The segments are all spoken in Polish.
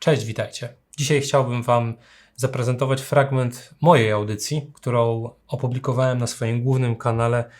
Cześć, witajcie. Dzisiaj chciałbym Wam zaprezentować fragment mojej audycji, którą opublikowałem na swoim głównym kanale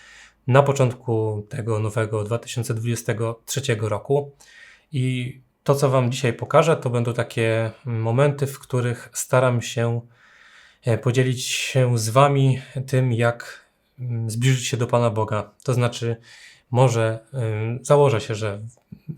na początku tego nowego 2023 roku. I to, co Wam dzisiaj pokażę, to będą takie momenty, w których staram się e, podzielić się z Wami tym, jak mm, zbliżyć się do Pana Boga. To znaczy, może założę się, że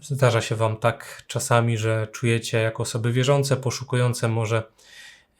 zdarza się Wam tak czasami, że czujecie jako osoby wierzące, poszukujące może,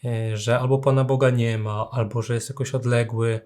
y, że albo Pana Boga nie ma, albo że jest jakoś odległy,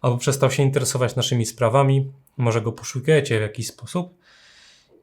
albo przestał się interesować naszymi sprawami, może go poszukujecie w jakiś sposób.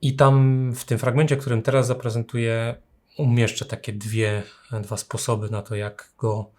I tam w tym fragmencie, którym teraz zaprezentuję, umieszczę takie dwie, dwa sposoby na to, jak go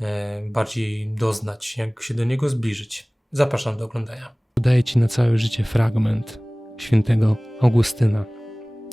y, bardziej doznać, jak się do niego zbliżyć. Zapraszam do oglądania. Daję Ci na całe życie fragment świętego Augustyna.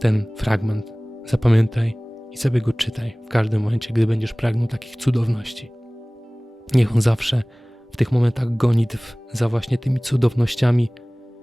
Ten fragment zapamiętaj i sobie go czytaj w każdym momencie, gdy będziesz pragnął takich cudowności. Niech on zawsze w tych momentach gonitw za właśnie tymi cudownościami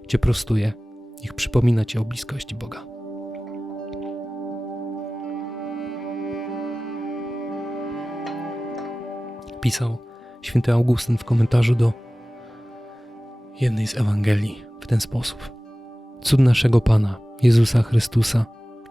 Cię prostuje. Niech przypomina Ci o bliskości Boga. Pisał święty Augustyn w komentarzu do jednej z Ewangelii w ten sposób. Cud naszego Pana, Jezusa Chrystusa,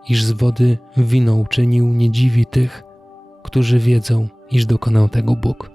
iż z wody wino uczynił, nie dziwi tych, którzy wiedzą, iż dokonał tego Bóg.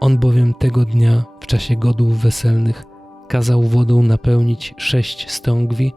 On bowiem tego dnia, w czasie godów weselnych, kazał wodą napełnić sześć stągwi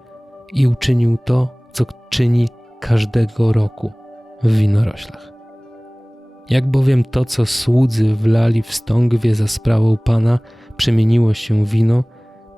i uczynił to, co czyni każdego roku w winoroślach. Jak bowiem to, co słudzy wlali w stągwie za sprawą Pana, przemieniło się wino,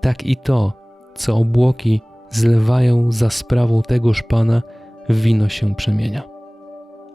tak i to, co obłoki zlewają za sprawą tegoż Pana, wino się przemienia.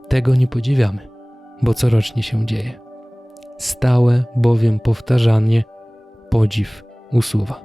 Tego nie podziwiamy, bo corocznie się dzieje. Stałe bowiem powtarzanie podziw usuwa.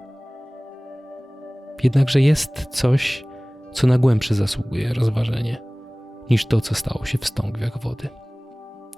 Jednakże jest coś, co na głębsze zasługuje rozważenie, niż to, co stało się w stągwiach wody.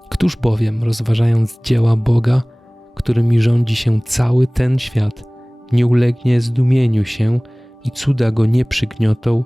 Któż bowiem, rozważając dzieła Boga, którymi rządzi się cały ten świat, nie ulegnie zdumieniu się i cuda go nie przygniotą,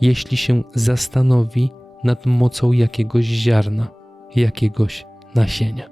jeśli się zastanowi nad mocą jakiegoś ziarna, jakiegoś nasienia.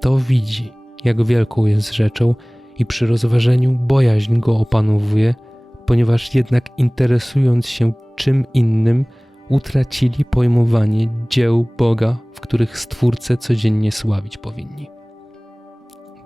To widzi, jak wielką jest rzeczą i przy rozważeniu bojaźń go opanowuje, ponieważ jednak interesując się czym innym, utracili pojmowanie dzieł Boga, w których Stwórcę codziennie sławić powinni.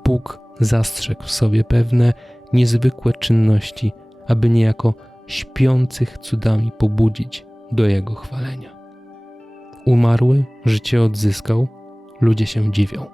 Bóg zastrzegł w sobie pewne niezwykłe czynności, aby niejako śpiących cudami pobudzić do Jego chwalenia. Umarły życie odzyskał, ludzie się dziwią.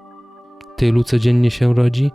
Tylu codziennie się rodzi,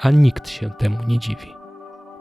a nikt się temu nie dziwi.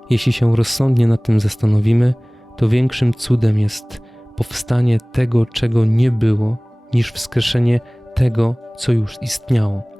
Jeśli się rozsądnie nad tym zastanowimy, to większym cudem jest powstanie tego, czego nie było, niż wskrzeszenie tego, co już istniało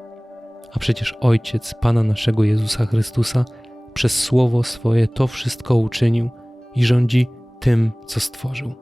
a przecież Ojciec Pana naszego Jezusa Chrystusa przez Słowo swoje to wszystko uczynił i rządzi tym, co stworzył.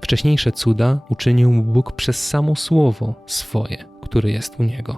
Wcześniejsze cuda uczynił Bóg przez samo Słowo swoje, które jest u Niego.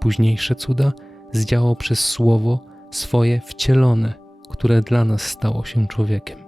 Późniejsze cuda zdziałał przez Słowo swoje wcielone, które dla nas stało się człowiekiem.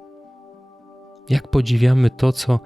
Jak podziwiamy to, co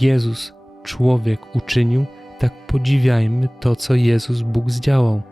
Jezus, człowiek, uczynił, tak podziwiajmy to, co Jezus Bóg zdziałał.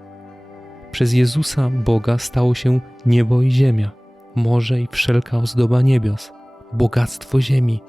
Przez Jezusa Boga stało się niebo i ziemia, morze i wszelka ozdoba niebios, bogactwo ziemi,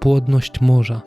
płodność morza.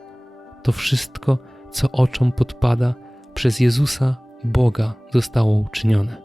To wszystko, co oczom podpada, przez Jezusa Boga zostało uczynione.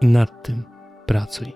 I nad tym pracuj,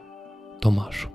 Tomaszu.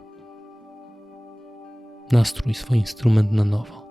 Nastrój swój instrument na nowo,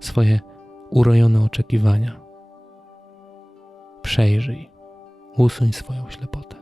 swoje urojone oczekiwania. Przejrzyj usuń swoją ślepotę.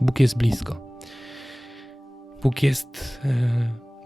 Bóg jest blisko. Bóg jest e,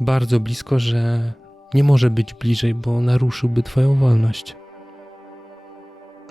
bardzo blisko, że nie może być bliżej, bo naruszyłby Twoją wolność.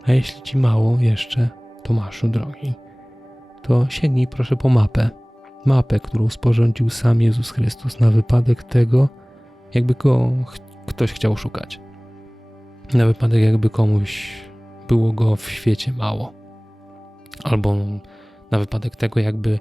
A jeśli Ci mało jeszcze, Tomaszu drogi, to sięgnij proszę po mapę. Mapę, którą sporządził sam Jezus Chrystus na wypadek tego, jakby go ch ktoś chciał szukać. Na wypadek, jakby komuś było go w świecie mało. Albo na wypadek tego, jakby,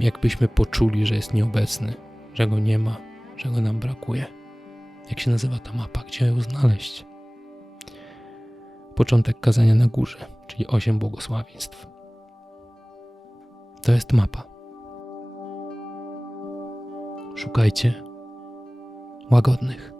jakbyśmy poczuli, że jest nieobecny, że go nie ma, że go nam brakuje. Jak się nazywa ta mapa? Gdzie ją znaleźć? Początek kazania na górze, czyli osiem błogosławieństw. To jest mapa. Szukajcie łagodnych,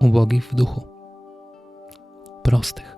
ubogich w duchu, prostych,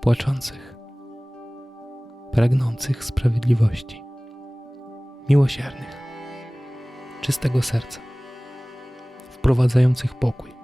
płaczących, pragnących sprawiedliwości, miłosiernych, czystego serca, wprowadzających pokój,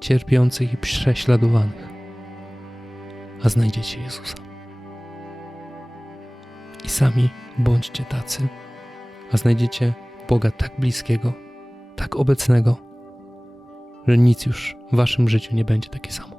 cierpiących i prześladowanych, a znajdziecie Jezusa. I sami bądźcie tacy, a znajdziecie Boga tak bliskiego, tak obecnego, że nic już w waszym życiu nie będzie takie samo.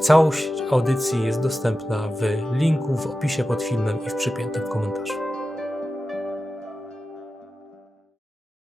Całość audycji jest dostępna w linku w opisie pod filmem i w przypiętym komentarzu.